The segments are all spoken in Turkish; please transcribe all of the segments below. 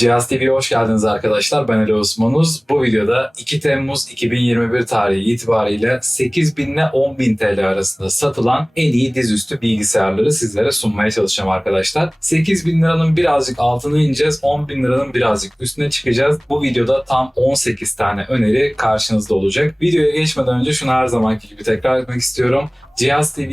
Cihaz TV'ye hoş geldiniz arkadaşlar. Ben Ali Osmanuz. Bu videoda 2 Temmuz 2021 tarihi itibariyle 8000 ile 10.000 TL arasında satılan en iyi dizüstü bilgisayarları sizlere sunmaya çalışacağım arkadaşlar. 8000 liranın birazcık altına ineceğiz. 10.000 liranın birazcık üstüne çıkacağız. Bu videoda tam 18 tane öneri karşınızda olacak. Videoya geçmeden önce şunu her zamanki gibi tekrar etmek istiyorum. Cihaz TV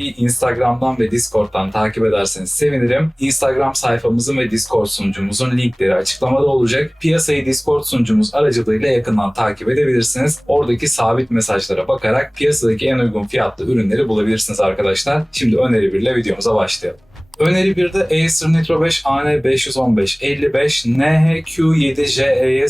Instagram'dan ve Discord'dan takip ederseniz sevinirim. Instagram sayfamızın ve Discord sunucumuzun linkleri açıklamada olacak. Piyasayı Discord sunucumuz aracılığıyla yakından takip edebilirsiniz. Oradaki sabit mesajlara bakarak piyasadaki en uygun fiyatlı ürünleri bulabilirsiniz arkadaşlar. Şimdi öneri birle videomuza başlayalım. Öneri 1'de Acer Nitro 5 AN515 55 NHQ7JE'ye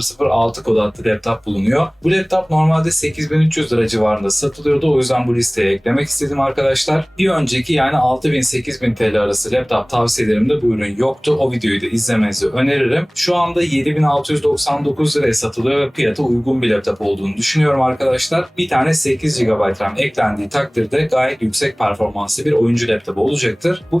006 kod adlı laptop bulunuyor. Bu laptop normalde 8300 lira civarında satılıyordu. O yüzden bu listeye eklemek istedim arkadaşlar. Bir önceki yani 6000-8000 TL arası laptop tavsiyelerimde bu ürün yoktu. O videoyu da izlemenizi öneririm. Şu anda 7699 liraya satılıyor ve fiyatı uygun bir laptop olduğunu düşünüyorum arkadaşlar. Bir tane 8 GB RAM eklendiği takdirde gayet yüksek performanslı bir oyuncu laptopu olacaktır. Bu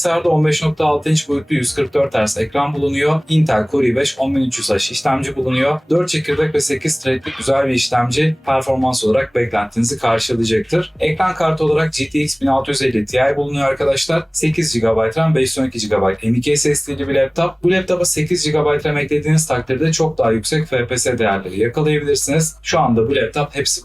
bilgisayarda 15.6 inç boyutlu 144 Hz ekran bulunuyor. Intel Core i5 10300H işlemci bulunuyor. 4 çekirdek ve 8 threadlik güzel bir işlemci performans olarak beklentinizi karşılayacaktır. Ekran kartı olarak GTX 1650 Ti bulunuyor arkadaşlar. 8 GB RAM, 512 GB M.2 SSD'li bir laptop. Bu laptopa 8 GB RAM eklediğiniz takdirde çok daha yüksek FPS değerleri yakalayabilirsiniz. Şu anda bu laptop hepsi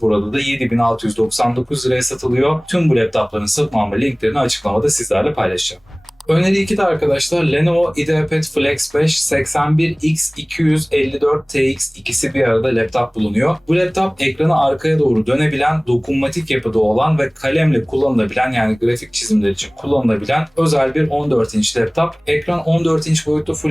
burada da 7699 liraya satılıyor. Tüm bu laptopların satın alma linklerini açıklamada sizlerle paylaşacağım. Öneri 2'de arkadaşlar Lenovo IdeaPad Flex 5 81X254TX ikisi bir arada laptop bulunuyor. Bu laptop ekranı arkaya doğru dönebilen, dokunmatik yapıda olan ve kalemle kullanılabilen yani grafik çizimler için kullanılabilen özel bir 14 inç laptop. Ekran 14 inç boyutlu Full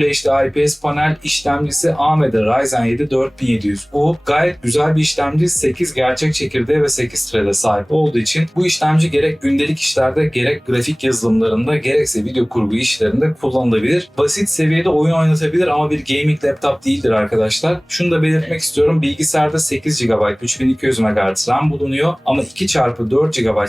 HD IPS panel işlemcisi AMD Ryzen 7 4700U. Gayet güzel bir işlemci 8 gerçek çekirdeğe ve 8 thread'e sahip olduğu için bu işlemci gerek gündelik işlerde gerek grafik yazılımlarında gerekse video kurgu işlerinde kullanılabilir. Basit seviyede oyun oynatabilir ama bir gaming laptop değildir arkadaşlar. Şunu da belirtmek istiyorum. Bilgisayarda 8 GB 3200 MHz RAM bulunuyor ama 2x4 GB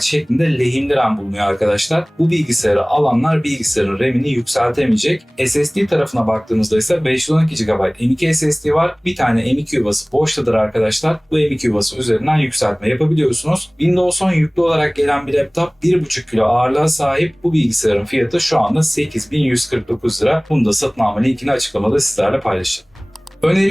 şeklinde lehimli RAM bulunuyor arkadaşlar. Bu bilgisayarı alanlar bilgisayarın RAM'ini yükseltemeyecek. SSD tarafına baktığımızda ise 512 GB M.2 SSD var. Bir tane M.2 yuvası boştadır arkadaşlar. Bu M.2 yuvası üzerinden yükseltme yapabiliyorsunuz. Windows 10 yüklü olarak gelen bir laptop 1.5 kilo ağırlığa sahip. Bu bilgisayarın fiyatı şu anda 8149 lira. Bunu da satın alma linkini açıklamada sizlerle paylaşacağım. Öneri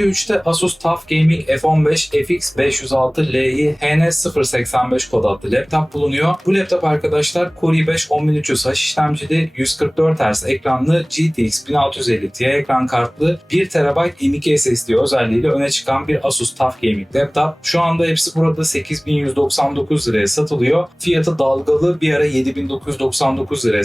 3'te Asus TUF Gaming F15 FX506Li HN085 kod adlı laptop bulunuyor. Bu laptop arkadaşlar Core i5 10300H işlemcili 144 Hz ekranlı GTX 1650 Ti ekran kartlı 1 TB M.2 SSD özelliğiyle öne çıkan bir Asus TUF Gaming laptop. Şu anda hepsi burada 8199 liraya satılıyor. Fiyatı dalgalı bir ara 7999 liraya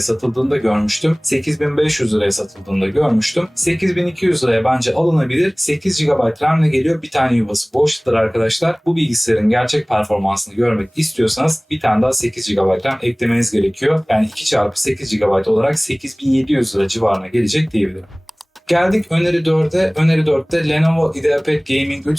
satıldığında görmüştüm. 8500 liraya satıldığında görmüştüm. 8200 liraya bence alınabilir. 8 GB RAM ile geliyor. Bir tane yuvası boştur arkadaşlar. Bu bilgisayarın gerçek performansını görmek istiyorsanız bir tane daha 8 GB RAM eklemeniz gerekiyor. Yani 2 çarpı 8 GB olarak 8700 lira civarına gelecek diyebilirim. Geldik öneri 4'e. Öneri 4'te Lenovo IdeaPad Gaming 3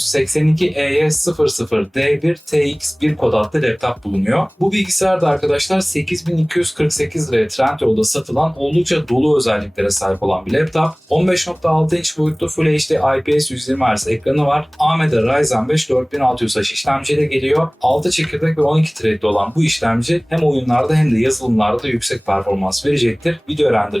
82EY00D1 TX1 kod adlı laptop bulunuyor. Bu bilgisayar da arkadaşlar 8248 liraya Trendyol'da satılan oldukça dolu özelliklere sahip olan bir laptop. 15.6 inç boyutlu Full HD IPS 120 Hz ekranı var. AMD Ryzen 5 4600H işlemciyle geliyor. 6 çekirdek ve 12 threadli olan bu işlemci hem oyunlarda hem de yazılımlarda yüksek performans verecektir. Video render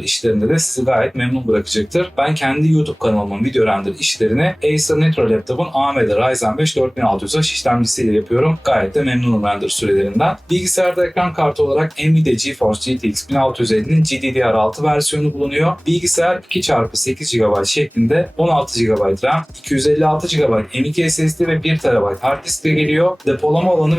işlerinde de sizi gayet memnun bırakacaktır. Ben kendi YouTube kanalımın video render işlerini Acer Nitro laptopun AMD Ryzen 5 4600H işlemcisiyle yapıyorum. Gayet de memnunum render sürelerinden. Bilgisayarda ekran kartı olarak Nvidia GeForce GTX 1650'nin GDDR6 versiyonu bulunuyor. Bilgisayar 2x8 GB şeklinde 16 GB RAM, 256 GB M.2 SSD ve 1 TB hard diskle geliyor. Depolama alanı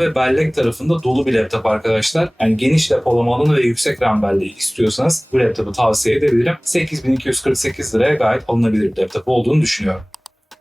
ve bellek tarafında dolu bir laptop arkadaşlar. Yani geniş depolama alanı ve yüksek RAM belleği istiyorsanız bu laptopu tavsiye edebilirim. 8248 liraya gayet alınabilir bir laptop olduğunu düşünüyorum.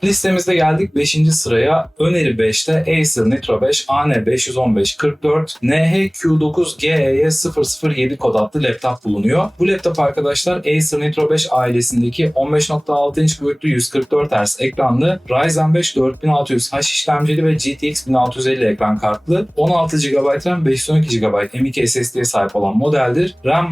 Listemizde geldik 5. sıraya. Öneri 5'te Acer Nitro 5 AN51544 NHQ9GE007 kod adlı laptop bulunuyor. Bu laptop arkadaşlar Acer Nitro 5 ailesindeki 15.6 inç boyutlu 144 Hz ekranlı Ryzen 5 4600H işlemcili ve GTX 1650 ekran kartlı 16 GB RAM 512 GB M.2 SSD'ye sahip olan modeldir. RAM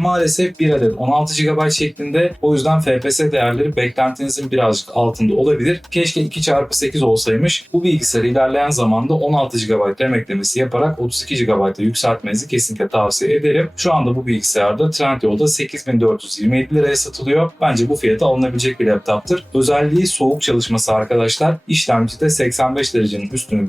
maalesef 1 adet 16 GB şeklinde o yüzden FPS değerleri beklentinizin birazcık altında olabilir. Keşke 2x8 olsaymış. Bu bilgisayarı ilerleyen zamanda 16 GB RAM eklemesi yaparak 32 GB'a yükseltmenizi kesinlikle tavsiye ederim. Şu anda bu bilgisayarda Trendyol'da 8427 liraya satılıyor. Bence bu fiyata alınabilecek bir laptoptur. Özelliği soğuk çalışması arkadaşlar. İşlemcide 85 derecenin üstünü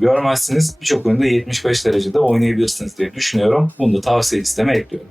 görmezsiniz. Birçok oyunda 75 derecede oynayabilirsiniz diye düşünüyorum. Bunu da tavsiye listeme ekliyorum.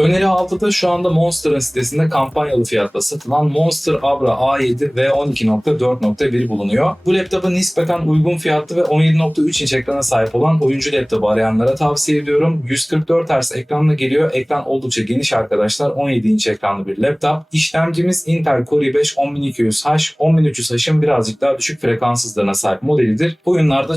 Öneri 6'da şu anda Monster'ın sitesinde kampanyalı fiyatla satılan Monster Abra A7 ve 12.4.1 bulunuyor. Bu laptopu nispeten uygun fiyatlı ve 17.3 inç ekrana sahip olan oyuncu laptopu arayanlara tavsiye ediyorum. 144 Hz ekranla geliyor. Ekran oldukça geniş arkadaşlar. 17 inç ekranlı bir laptop. İşlemcimiz Intel Core i5 10200H. 10300H'ın birazcık daha düşük frekans hızlarına sahip modelidir. Oyunlarda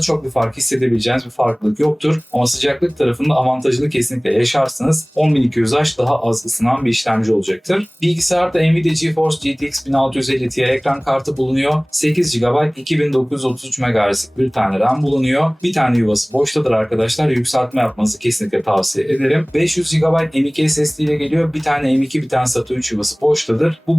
çok bir fark hissedebileceğiniz bir farklılık yoktur. Ama sıcaklık tarafında avantajını kesinlikle yaşarsınız. 10200H daha az ısınan bir işlemci olacaktır. Bilgisayarda Nvidia GeForce GTX 1650 Ti ekran kartı bulunuyor. 8 GB 2933 MHz bir tane RAM bulunuyor. Bir tane yuvası boştadır arkadaşlar. Yükseltme yapmanızı kesinlikle tavsiye ederim. 500 GB M.2 SSD ile geliyor. Bir tane M.2 bir tane SATA 3 yuvası boştadır. Bu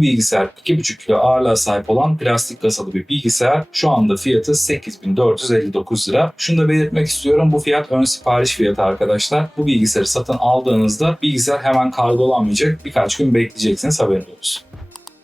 bilgisayar 2,5 kilo ağırlığa sahip olan plastik kasalı bir bilgisayar. Şu anda fiyatı 8459 lira. Şunu da belirtmek istiyorum. Bu fiyat ön sipariş fiyatı arkadaşlar. Bu bilgisayarı satın aldığınızda bilgisayar hemen kargolanmayacak. Birkaç gün bekleyeceksiniz haberiniz olsun.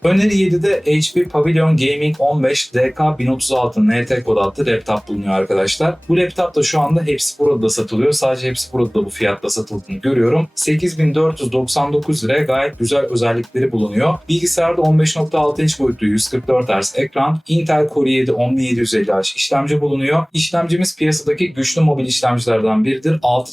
Öneri 7'de HP Pavilion Gaming 15 DK1036 NT kod adlı laptop bulunuyor arkadaşlar. Bu laptop da şu anda hepsi burada satılıyor. Sadece hepsi burada bu fiyatta satıldığını görüyorum. 8499 liraya gayet güzel özellikleri bulunuyor. Bilgisayarda 15.6 inç boyutlu 144 Hz ekran, Intel Core i7 10750H işlemci bulunuyor. İşlemcimiz piyasadaki güçlü mobil işlemcilerden biridir. 6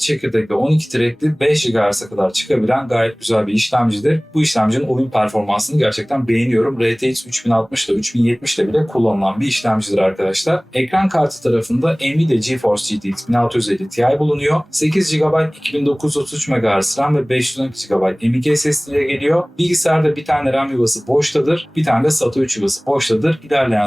çekirdekli 12 threadli 5 GHz'e kadar çıkabilen gayet güzel bir işlemcidir. Bu işlemcinin oyun performansını gerçekten beğeniyorum beğeniyorum. RTX 3060 ile 3070 ile bile kullanılan bir işlemcidir arkadaşlar. Ekran kartı tarafında Nvidia GeForce GTX 1650 Ti bulunuyor. 8 GB 2933 MHz RAM ve 512 GB M.2 SSD ile geliyor. Bilgisayarda bir tane RAM yuvası boştadır. Bir tane de SATA 3 yuvası boştadır. İlerleyen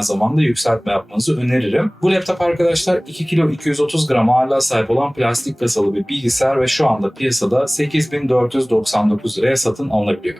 zamanda yükseltme yapmanızı öneririm. Bu laptop arkadaşlar 2 kilo 230 gram ağırlığa sahip olan plastik kasalı bir bilgisayar ve şu anda piyasada 8499 liraya satın alınabiliyor.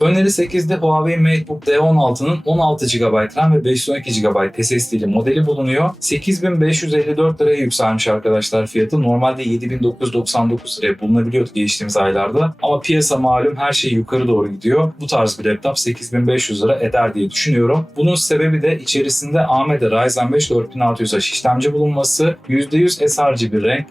Öneri 8'de Huawei MateBook D16'nın 16 GB RAM ve 512 GB SSD'li modeli bulunuyor. 8554 liraya yükselmiş arkadaşlar fiyatı. Normalde 7999 liraya bulunabiliyordu geçtiğimiz aylarda. Ama piyasa malum her şey yukarı doğru gidiyor. Bu tarz bir laptop 8500 lira eder diye düşünüyorum. Bunun sebebi de içerisinde AMD Ryzen 5 4600H işlemci bulunması, %100 sRGB renk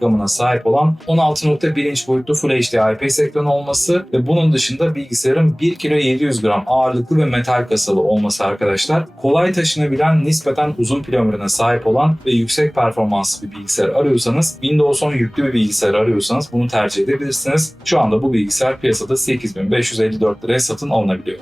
gamına sahip olan 16.1 inç boyutlu Full HD IPS ekranı olması ve bunun dışında bilgisayarın 1 kilo 700 gram ağırlıklı ve metal kasalı olması arkadaşlar. Kolay taşınabilen, nispeten uzun pil ömrüne sahip olan ve yüksek performanslı bir bilgisayar arıyorsanız, Windows 10 yüklü bir bilgisayar arıyorsanız bunu tercih edebilirsiniz. Şu anda bu bilgisayar piyasada 8554 liraya satın alınabiliyor.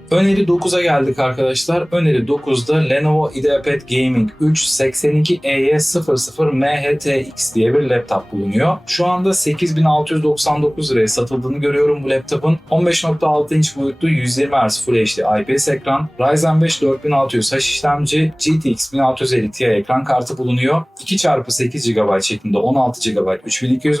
Öneri 9'a geldik arkadaşlar. Öneri 9'da Lenovo IdeaPad Gaming 3 82EY00 MHTX diye bir laptop bulunuyor. Şu anda 8699 liraya satıldığını görüyorum bu laptopun. 15.6 inç boyutlu 120 Hz Full HD IPS ekran, Ryzen 5 4600H işlemci, GTX 1650 Ti ekran kartı bulunuyor. 2x8 GB şeklinde 16 GB 3200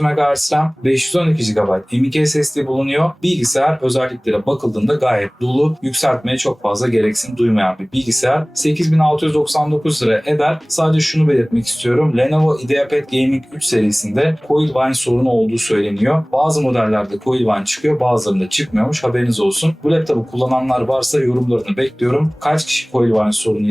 MHz RAM, 512 GB M.2 SSD bulunuyor. Bilgisayar özelliklere bakıldığında gayet dolu, yüksek yükseltmeye çok fazla gereksinim duymayan bir bilgisayar. 8699 lira eder. Sadece şunu belirtmek istiyorum. Lenovo IdeaPad Gaming 3 serisinde coil whine sorunu olduğu söyleniyor. Bazı modellerde coil whine çıkıyor, bazılarında çıkmıyormuş. Haberiniz olsun. Bu laptopu kullananlar varsa yorumlarını bekliyorum. Kaç kişi coil whine sorunu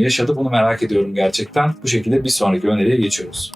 yaşadı bunu merak ediyorum gerçekten. Bu şekilde bir sonraki öneriye geçiyoruz.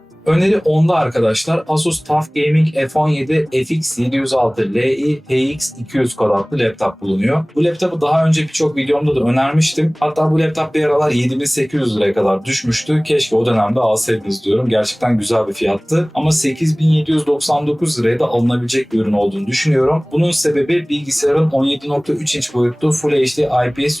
Öneri 10'da arkadaşlar Asus TUF Gaming F17 FX 706 Li HX 200 kod adlı laptop bulunuyor. Bu laptopu daha önce birçok videomda da önermiştim. Hatta bu laptop bir aralar 7800 liraya kadar düşmüştü. Keşke o dönemde alsaydınız diyorum. Gerçekten güzel bir fiyattı. Ama 8799 liraya da alınabilecek bir ürün olduğunu düşünüyorum. Bunun sebebi bilgisayarın 17.3 inç boyutlu Full HD IPS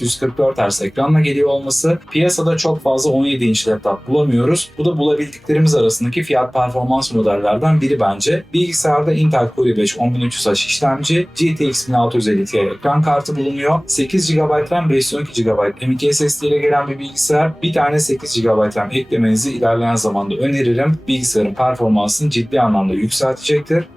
144 Hz ekranla geliyor olması. Piyasada çok fazla 17 inç laptop bulamıyoruz. Bu da bulabildiklerimiz arasındaki fiyat performans modellerden biri bence. Bilgisayarda Intel Core i5 10300H işlemci, GTX 1650 Ti ekran kartı bulunuyor. 8 GB RAM, 512 GB M.2 SSD ile gelen bir bilgisayar. Bir tane 8 GB RAM eklemenizi ilerleyen zamanda öneririm. Bilgisayarın performansını ciddi anlamda yükseltecektir.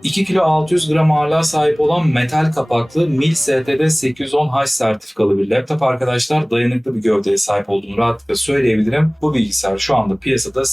2 kilo 600 gram ağırlığa sahip olan metal kapaklı MIL STD 810H sertifikalı bir laptop arkadaşlar. Dayanıklı bir gövdeye sahip olduğunu rahatlıkla söyleyebilirim. Bu bilgisayar şu anda piyasada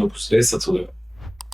8799 liraya satılıyor.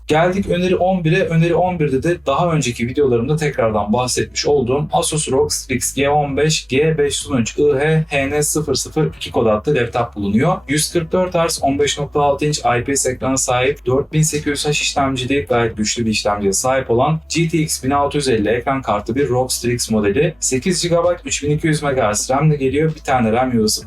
Geldik öneri 11'e. Öneri 11'de de daha önceki videolarımda tekrardan bahsetmiş olduğum Asus ROG Strix G15 G513 IH HN002 kod adlı laptop bulunuyor. 144 Hz 15.6 inç IPS ekrana sahip 4800H işlemcili gayet güçlü bir işlemciye sahip olan GTX 1650 ekran kartı bir ROG Strix modeli. 8 GB 3200 MHz RAM ile geliyor. Bir tane RAM yuvası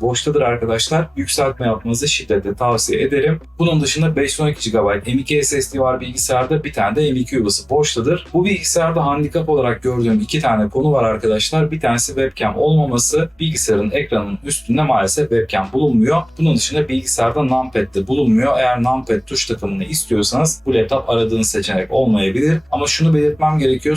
boştadır arkadaşlar. Yükseltme yapmanızı şiddetle tavsiye ederim. Bunun dışında 512 GB M.2 SSD var bilgisayarda bir tane de M2 yuvası boştadır. Bu bilgisayarda handikap olarak gördüğüm iki tane konu var arkadaşlar. Bir tanesi webcam olmaması. Bilgisayarın ekranının üstünde maalesef webcam bulunmuyor. Bunun dışında bilgisayarda numpad de bulunmuyor. Eğer numpad tuş takımını istiyorsanız bu laptop aradığınız seçenek olmayabilir. Ama şunu belirtmem gerekiyor.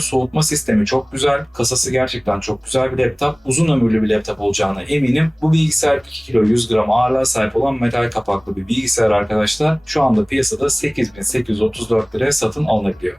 Soğutma sistemi çok güzel. Kasası gerçekten çok güzel bir laptop. Uzun ömürlü bir laptop olacağına eminim. Bu bilgisayar 2 kilo 100 gram ağırlığa sahip olan metal kapaklı bir bilgisayar arkadaşlar. Şu anda piyasada 8834 liraya satın alınabiliyor.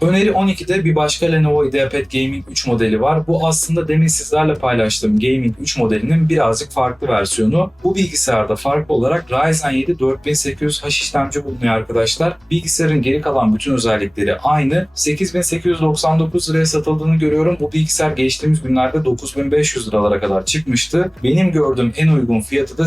Öneri 12'de bir başka Lenovo IdeaPad Gaming 3 modeli var. Bu aslında demin sizlerle paylaştığım Gaming 3 modelinin birazcık farklı versiyonu. Bu bilgisayarda farklı olarak Ryzen 7 4800H işlemci bulunuyor arkadaşlar. Bilgisayarın geri kalan bütün özellikleri aynı. 8899 liraya satıldığını görüyorum. Bu bilgisayar geçtiğimiz günlerde 9500 liralara kadar çıkmıştı. Benim gördüğüm en uygun fiyatı da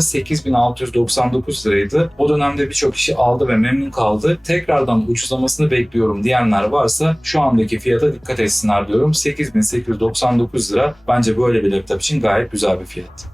8699 liraydı. O dönemde birçok kişi aldı ve memnun kaldı. Tekrardan ucuzlamasını bekliyorum diyenler varsa şu andaki fiyata dikkat etsinler diyorum. 8899 lira bence böyle bir laptop için gayet güzel bir fiyat.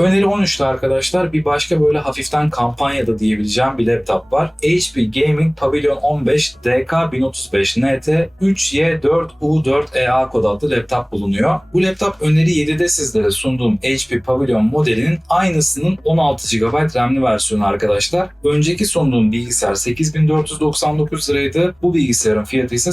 Öneri 13'te arkadaşlar bir başka böyle hafiften kampanyada diyebileceğim bir laptop var. HP Gaming Pavilion 15 DK1035 NT 3Y4U4EA kod adlı laptop bulunuyor. Bu laptop öneri 7'de sizlere sunduğum HP Pavilion modelinin aynısının 16 GB RAM'li versiyonu arkadaşlar. Önceki sunduğum bilgisayar 8499 liraydı. Bu bilgisayarın fiyatı ise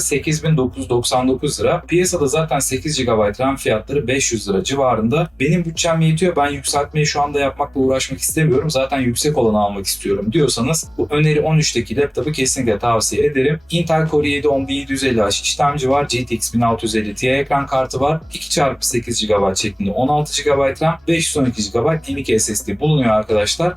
8999 lira. Piyasada zaten 8 GB RAM fiyatları 500 lira civarında. Benim bütçem yetiyor. Ben yükseltmeyi şu anda yapmakla uğraşmak istemiyorum. Zaten yüksek olanı almak istiyorum diyorsanız bu öneri 13'teki laptopu kesinlikle tavsiye ederim. Intel Core i7 11750H işlemci var. GTX 1650 Ti ekran kartı var. 2x8 GB şeklinde 16 GB RAM, 512 GB M.2 SSD bulunuyor arkadaşlar.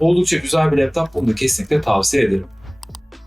Oldukça güzel bir laptop. Bunu da kesinlikle tavsiye ederim.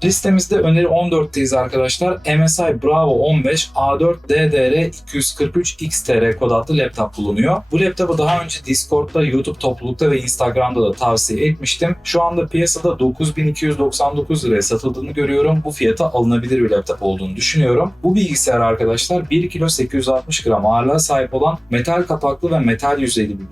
Listemizde öneri 14'teyiz arkadaşlar. MSI Bravo 15 A4 DDR 243 XTR kod adlı laptop bulunuyor. Bu laptopu daha önce Discord'da, YouTube toplulukta ve Instagram'da da tavsiye etmiştim. Şu anda piyasada 9299 liraya satıldığını görüyorum. Bu fiyata alınabilir bir laptop olduğunu düşünüyorum. Bu bilgisayar arkadaşlar 1 kilo 860 gram ağırlığa sahip olan metal kapaklı ve metal yüzeyli bir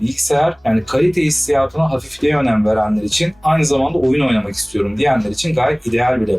bilgisayar. Yani kalite hissiyatına hafifliğe önem verenler için aynı zamanda oyun oynamak istiyorum diyenler için gayet ideal bir laptop.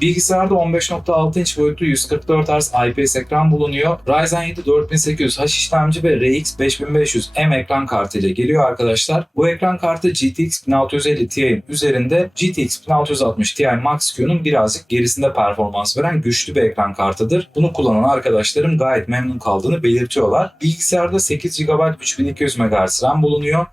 Bilgisayarda 15.6 inç boyutlu 144 Hz IPS ekran bulunuyor. Ryzen 7 4800H işlemci ve RX 5500M ekran kartı ile geliyor arkadaşlar. Bu ekran kartı GTX 1650 Ti'nin üzerinde GTX 1660 Ti Max Q'nun birazcık gerisinde performans veren güçlü bir ekran kartıdır. Bunu kullanan arkadaşlarım gayet memnun kaldığını belirtiyorlar. Bilgisayarda 8 GB 3200 MHz RAM bulunuyor.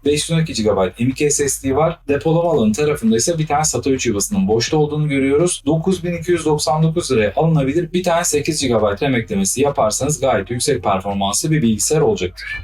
512 GB M.2 SSD var. Depolama alanı tarafında ise bir tane SATA 3 yuvasının boşta olduğunu görüyoruz. 9299 liraya alınabilir. Bir tane 8 GB RAM eklemesi yaparsanız gayet yüksek performanslı bir bilgisayar olacaktır.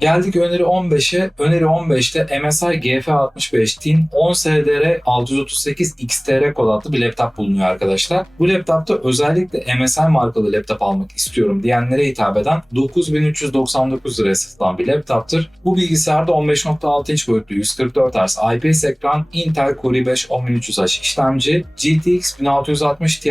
Geldik öneri 15'e. Öneri 15'te MSI GF65 Tin 10 SDR 638 XTR kod bir laptop bulunuyor arkadaşlar. Bu laptopta özellikle MSI markalı laptop almak istiyorum diyenlere hitap eden 9399 liraya satılan bir laptoptur. Bu bilgisayarda 15.6 inç boyutlu 144 Hz IPS ekran, Intel Core i5 10300H işlemci, GTX 1660 Ti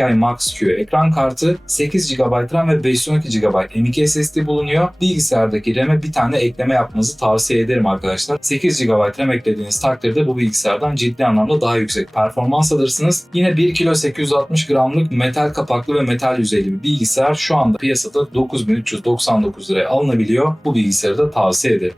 Max-Q ekran kartı, 8 GB RAM ve 512 GB M.2 SSD bulunuyor. Bilgisayardaki RAM'e bir tane ekleme yapmanızı tavsiye ederim arkadaşlar. 8 GB RAM eklediğiniz takdirde bu bilgisayardan ciddi anlamda daha yüksek performans alırsınız. Yine 1 kilo 860 gramlık metal kapaklı ve metal yüzeyli bir bilgisayar şu anda piyasada 9399 liraya alınabiliyor. Bu bilgisayarı da tavsiye ederim.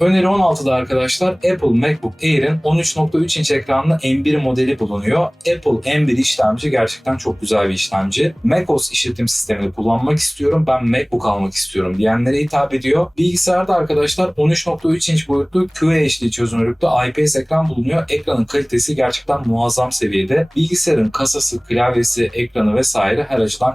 Öneri 16'da arkadaşlar Apple MacBook Air'in 13.3 inç ekranlı M1 modeli bulunuyor. Apple M1 işlemci gerçekten çok güzel bir işlemci. macOS işletim sistemini kullanmak istiyorum, ben MacBook almak istiyorum diyenlere hitap ediyor. Bilgisayarda arkadaşlar 13.3 inç boyutlu QHD çözünürlüklü IPS ekran bulunuyor. Ekranın kalitesi gerçekten muazzam seviyede. Bilgisayarın kasası, klavyesi, ekranı vesaire her açıdan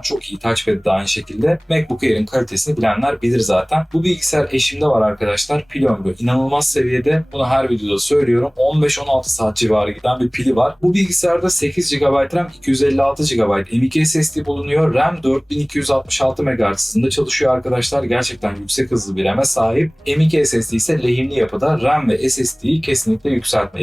çok iyi. Touchpad de aynı şekilde. MacBook Air'in kalitesini bilenler bilir zaten. Bu bilgisayar eşimde var arkadaşlar. Pil inanılmaz seviyede. Bunu her videoda söylüyorum. 15-16 saat civarı giden bir pili var. Bu bilgisayarda 8 GB RAM, 256 GB M.2 SSD bulunuyor. RAM 4266 MHz hızında çalışıyor arkadaşlar. Gerçekten yüksek hızlı bir RAM'e sahip. M.2 SSD ise lehimli yapıda. RAM ve SSD'yi kesinlikle yükseltme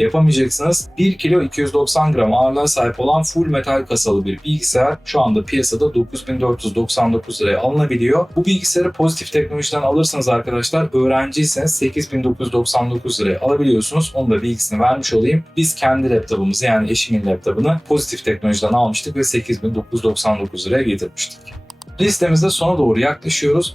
yapamayacaksınız. 1 kilo 290 gram ağırlığa sahip olan full metal kasalı bir bilgisayar şu anda piyasada 9499 liraya alınabiliyor. Bu bilgisayarı pozitif teknolojiden alırsanız arkadaşlar öğrenciyseniz 8000 1999 liraya alabiliyorsunuz. Onu da bilgisini vermiş olayım. Biz kendi laptopumuzu yani eşimin laptopunu pozitif teknolojiden almıştık ve 8999 liraya getirmiştik. Listemizde sona doğru yaklaşıyoruz.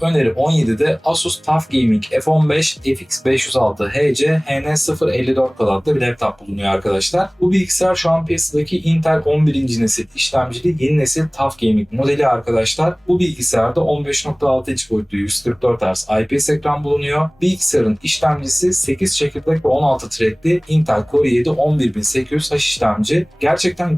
Öneri 17'de Asus TUF Gaming F15 FX506 HC HN054 adlı bir laptop bulunuyor arkadaşlar. Bu bilgisayar şu an piyasadaki Intel 11. nesil işlemcili yeni nesil TUF Gaming modeli arkadaşlar. Bu bilgisayarda 15.6 inç boyutlu 144 Hz IPS ekran bulunuyor. Bilgisayarın işlemcisi 8 çekirdek ve 16 threadli Intel Core i7 11800H işlemci. Gerçekten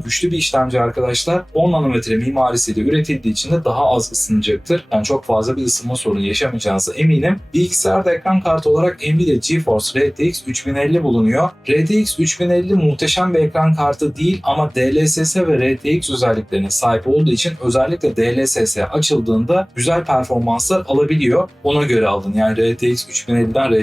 güçlü bir işlemci arkadaşlar. 10 nanometre mimarisiyle üretildiği için de daha az ısınacaktır. Yani çok fazla bir ısınma sorunu yaşamayacağınıza eminim. Bilgisayarda ekran kartı olarak Nvidia GeForce RTX 3050 bulunuyor. RTX 3050 muhteşem bir ekran kartı değil ama DLSS ve RTX özelliklerine sahip olduğu için özellikle DLSS açıldığında güzel performanslar alabiliyor. Ona göre alın. Yani RTX 3050'den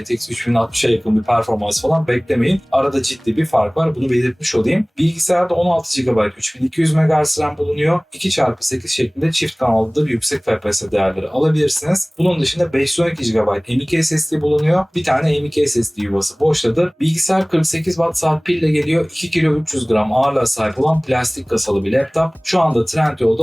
RTX 3060'a yakın bir performans falan beklemeyin. Arada ciddi bir fark var. Bunu belirtmiş olayım. Bilgisayarda 16 GB 3200 MHz RAM bulunuyor. 2x8 şeklinde çift kanallı bir yüksek FPS değerleri alabilirsiniz. Bunun dışında 512 GB M.2 SSD bulunuyor. Bir tane M.2 SSD yuvası boştadır. Bilgisayar 48 Watt saat pille geliyor. 2 kilo 300 gram ağırlığa sahip olan plastik kasalı bir laptop. Şu anda Trendyol'da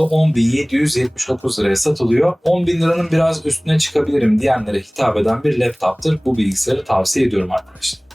10.779 liraya satılıyor. 10.000 liranın biraz üstüne çıkabilirim diyenlere hitap eden bir laptoptur. Bu bilgisayarı tavsiye ediyorum arkadaşlar.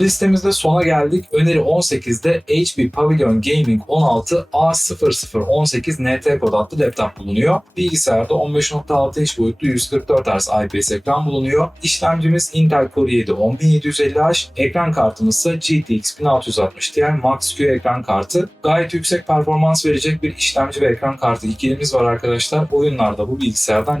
Listemizde sona geldik. Öneri 18'de HP Pavilion Gaming 16 A0018 NT kod adlı laptop bulunuyor. Bilgisayarda 15.6 inç boyutlu 144 Hz IPS ekran bulunuyor. İşlemcimiz Intel Core i7 10750H. Ekran kartımız ise GTX 1660 Ti Max-Q ekran kartı. Gayet yüksek performans verecek bir işlemci ve ekran kartı ikilimiz var arkadaşlar. Oyunlarda bu bilgisayardan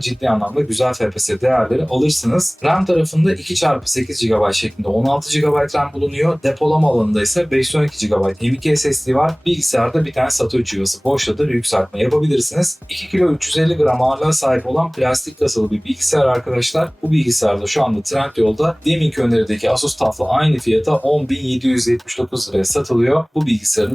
ciddi anlamda güzel FPS değerleri alırsınız. RAM tarafında 2x8 GB şeklinde 16 GB RAM bulunuyor. Depolama alanında ise 512 GB M.2 SSD var. Bilgisayarda bir tane SATA yuvası boşladır yükseltme yapabilirsiniz. 2 kilo 350 gram ağırlığa sahip olan plastik kasalı bir bilgisayar arkadaşlar. Bu bilgisayarda şu anda Trendyol'da deminki önerideki Asus TUF'la aynı fiyata 10.779 liraya satılıyor. Bu bilgisayarın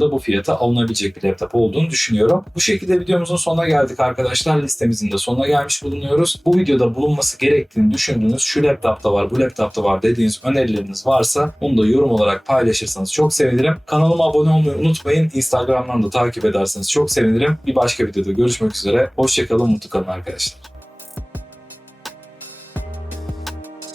da bu fiyata alınabilecek bir laptop olduğunu düşünüyorum. Bu şekilde videomuzun sonuna geldik arkadaşlar. Listemizin de sonuna gelmiş bulunuyoruz. Bu videoda bulunması gerektiğini düşündüğünüz şu laptopta var, bu laptopta var dediğiniz önerileriniz varsa bunu da yorum olarak paylaşırsanız çok sevinirim. Kanalıma abone olmayı unutmayın. Instagram'dan da takip ederseniz çok sevinirim. Bir başka videoda görüşmek üzere. Hoşçakalın, mutlu kalın arkadaşlar.